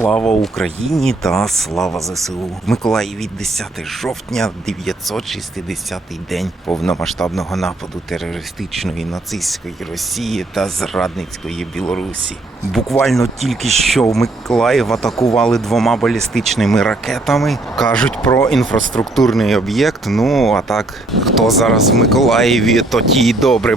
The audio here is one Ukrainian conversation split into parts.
Слава Україні та слава ЗСУ. В Миколаєві 10 жовтня, 960-й день повномасштабного нападу терористичної нацистської Росії та зрадницької Білорусі. Буквально тільки що в Миколаїв атакували двома балістичними ракетами. Кажуть про інфраструктурний об'єкт. Ну а так, хто зараз в Миколаєві, то ті й добре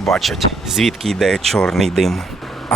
бачать, звідки йде чорний дим.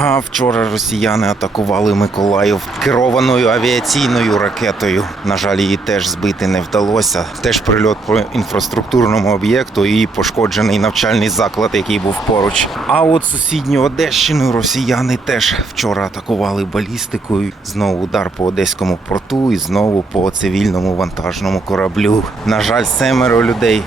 А вчора росіяни атакували Миколаїв керованою авіаційною ракетою. На жаль, її теж збити не вдалося. Теж прильот по інфраструктурному об'єкту і пошкоджений навчальний заклад, який був поруч. А от сусідню Одещину росіяни теж вчора атакували балістикою. Знову удар по одеському порту і знову по цивільному вантажному кораблю. На жаль, семеро людей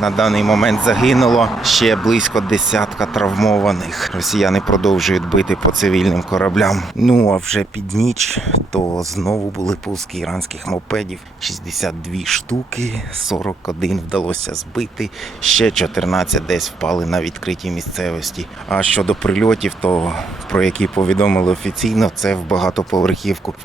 на даний момент загинуло. Ще близько десятка травмованих. Росіяни продовжують бити по цивільним кораблям. Ну а вже під ніч то знову були пуски іранських мопедів. 62 штуки, 41 вдалося збити. Ще 14 десь впали на відкритій місцевості. А щодо прильотів, то про які повідомили офіційно, це в багатоповерхівку в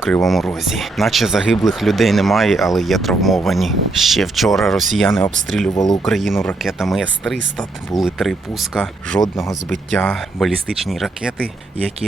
Кривому Розі. Наче загиблих людей немає, але є травмовані. Ще вчора росіяни обстрілювали Україну ракетами С-300. Були три пуска, жодного збиття. Балістичні ракети,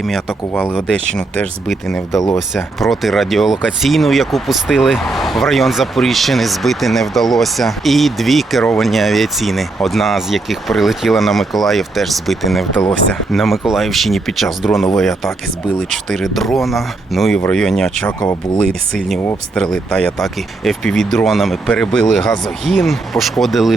якими атакували Одещину, теж збити не вдалося. Проти радіолокаційну, яку пустили в район Запоріжжя, збити не вдалося. І дві керовані авіаційні, одна з яких прилетіла на Миколаїв, теж збити не вдалося. На Миколаївщині під час дронової атаки збили чотири дрона. Ну і в районі Очакова були сильні обстріли та й атаки fpv дронами Перебили газогін, пошкодили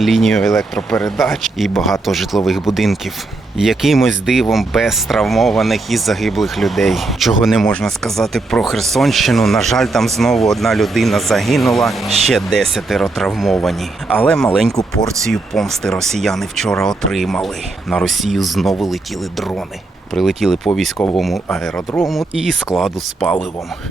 лінію електропередач і багато житлових будинків. Якимось дивом без травмованих і загиблих людей. Чого не можна сказати про Херсонщину. На жаль, там знову одна людина загинула, ще десятеро травмовані. Але маленьку порцію помсти росіяни вчора отримали. На Росію знову летіли дрони. Прилетіли по військовому аеродрому і складу з паливом.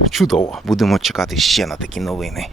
Чудово! Будемо чекати ще на такі новини.